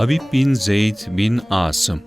Habib bin Zeyd bin Asım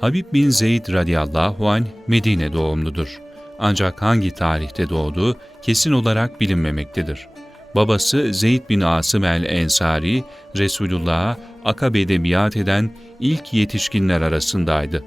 Habib bin Zeyd radıyallahu anh Medine doğumludur. Ancak hangi tarihte doğduğu kesin olarak bilinmemektedir. Babası Zeyd bin Asım el-Ensari, Resulullah'a Akabe'de biat eden ilk yetişkinler arasındaydı.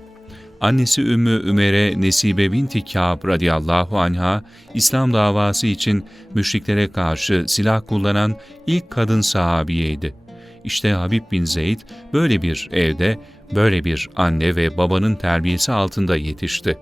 Annesi Ümmü Ümer'e Nesibe binti Kâb radıyallahu anha, İslam davası için müşriklere karşı silah kullanan ilk kadın sahabiyeydi. İşte Habib bin Zeyd böyle bir evde, böyle bir anne ve babanın terbiyesi altında yetişti.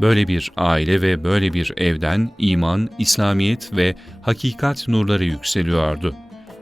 Böyle bir aile ve böyle bir evden iman, İslamiyet ve hakikat nurları yükseliyordu.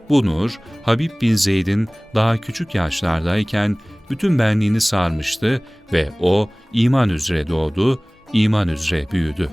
Bu nur, Habib bin Zeyd'in daha küçük yaşlardayken bütün benliğini sarmıştı ve o iman üzere doğdu, iman üzere büyüdü.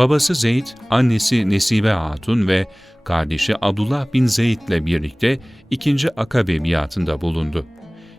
Babası Zeyd, annesi Nesibe Hatun ve kardeşi Abdullah bin Zeyd ile birlikte ikinci Akabe biatında bulundu.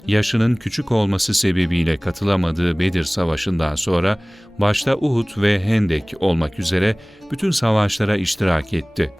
Yaşının küçük olması sebebiyle katılamadığı Bedir Savaşı'ndan sonra başta Uhud ve Hendek olmak üzere bütün savaşlara iştirak etti.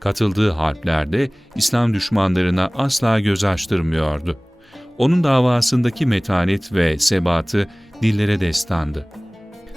Katıldığı harplerde İslam düşmanlarına asla göz açtırmıyordu. Onun davasındaki metanet ve sebatı dillere destandı.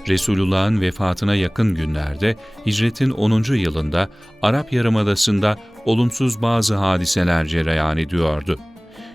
Resulullah'ın vefatına yakın günlerde hicretin 10. yılında Arap Yarımadası'nda olumsuz bazı hadiseler cereyan ediyordu.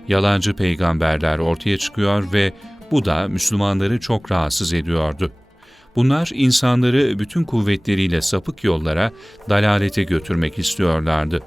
Yalancı peygamberler ortaya çıkıyor ve bu da Müslümanları çok rahatsız ediyordu. Bunlar insanları bütün kuvvetleriyle sapık yollara, dalalete götürmek istiyorlardı.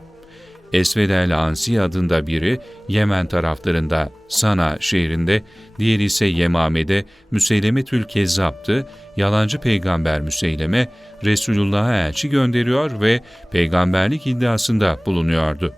Esved el-Ansi adında biri Yemen taraflarında Sana şehrinde, diğeri ise Yemame'de Müseylemetül Kezzap'tı. Yalancı peygamber Müseyleme, Resulullah'a elçi gönderiyor ve peygamberlik iddiasında bulunuyordu.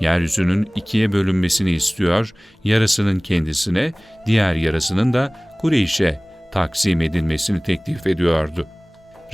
Yeryüzünün ikiye bölünmesini istiyor, yarısının kendisine, diğer yarısının da Kureyş'e taksim edilmesini teklif ediyordu.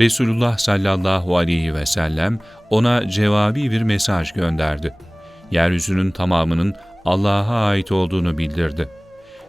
Resulullah sallallahu aleyhi ve sellem ona cevabi bir mesaj gönderdi. Yeryüzünün tamamının Allah'a ait olduğunu bildirdi.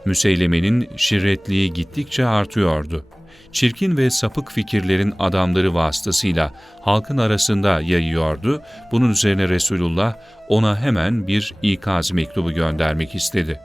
Müseylemenin şirretliği gittikçe artıyordu. Çirkin ve sapık fikirlerin adamları vasıtasıyla halkın arasında yayıyordu. Bunun üzerine Resulullah ona hemen bir ikaz mektubu göndermek istedi.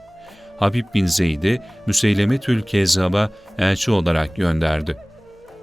Habib bin Zeyd'i Müseylemetül Kezzab'a elçi olarak gönderdi.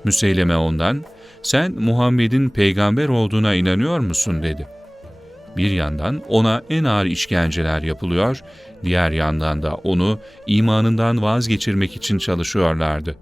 Müseyleme ondan, sen Muhammed'in peygamber olduğuna inanıyor musun dedi. Bir yandan ona en ağır işkenceler yapılıyor, diğer yandan da onu imanından vazgeçirmek için çalışıyorlardı.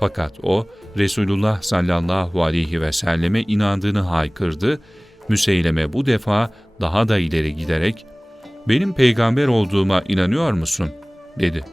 Fakat o Resulullah sallallahu aleyhi ve selleme inandığını haykırdı. Müseyleme bu defa daha da ileri giderek benim peygamber olduğuma inanıyor musun? dedi.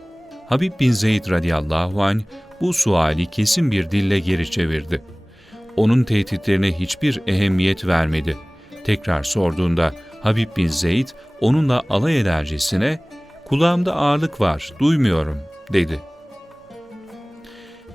Habib bin Zeyd radıyallahu anh bu suali kesin bir dille geri çevirdi. Onun tehditlerine hiçbir ehemmiyet vermedi. Tekrar sorduğunda Habib bin Zeyd onunla alay edercesine ''Kulağımda ağırlık var, duymuyorum.'' dedi.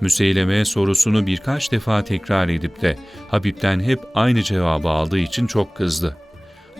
Müseyleme sorusunu birkaç defa tekrar edip de Habib'den hep aynı cevabı aldığı için çok kızdı.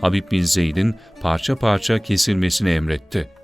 Habib bin Zeyd'in parça parça kesilmesini emretti.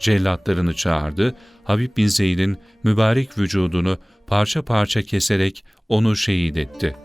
Cellatlarını çağırdı, Habib bin Zeyd'in mübarek vücudunu parça parça keserek onu şehit etti.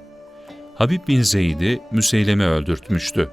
Habib bin Zeyd'i Müseyleme öldürtmüştü.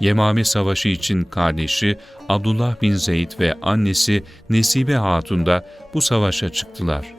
Yemame Savaşı için kardeşi Abdullah bin Zeyd ve annesi Nesibe Hatun da bu savaşa çıktılar.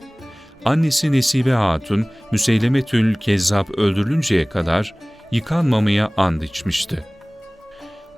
Annesi Nesibe Hatun, Müseylemetül Kezzab öldürülünceye kadar yıkanmamaya and içmişti.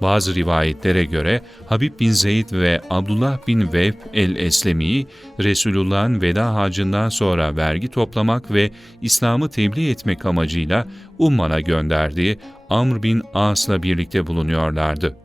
Bazı rivayetlere göre Habib bin Zeyd ve Abdullah bin Vehb el-Eslemi, Resulullah'ın veda hacından sonra vergi toplamak ve İslam'ı tebliğ etmek amacıyla Umman'a gönderdiği Amr bin As'la birlikte bulunuyorlardı.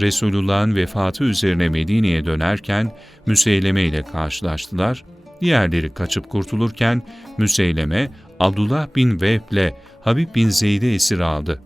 Resulullah'ın vefatı üzerine Medine'ye dönerken Müseyleme ile karşılaştılar. Diğerleri kaçıp kurtulurken Müseyleme, Abdullah bin Vehb ile Habib bin Zeyd'i esir aldı.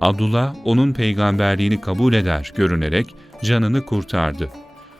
Abdullah onun peygamberliğini kabul eder görünerek canını kurtardı.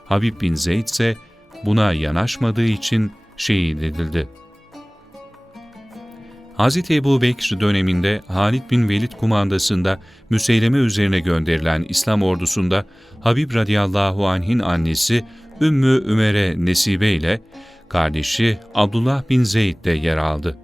Habib bin Zeyd ise buna yanaşmadığı için şehit edildi. Hz. Ebu Bekir döneminde Halid bin Velid kumandasında Müseyleme üzerine gönderilen İslam ordusunda Habib radıyallahu anh'in annesi Ümmü Ümer'e Nesibe ile kardeşi Abdullah bin Zeyd de yer aldı.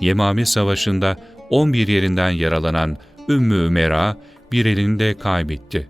Yemame Savaşı'nda 11 yerinden yaralanan Ümmü Mera bir elini de kaybetti.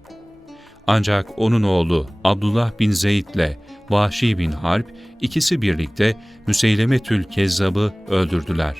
Ancak onun oğlu Abdullah bin Zeyd ile Vahşi bin Harp ikisi birlikte Müseylemetül Kezzab'ı öldürdüler.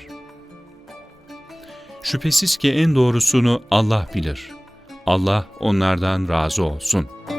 Şüphesiz ki en doğrusunu Allah bilir. Allah onlardan razı olsun.''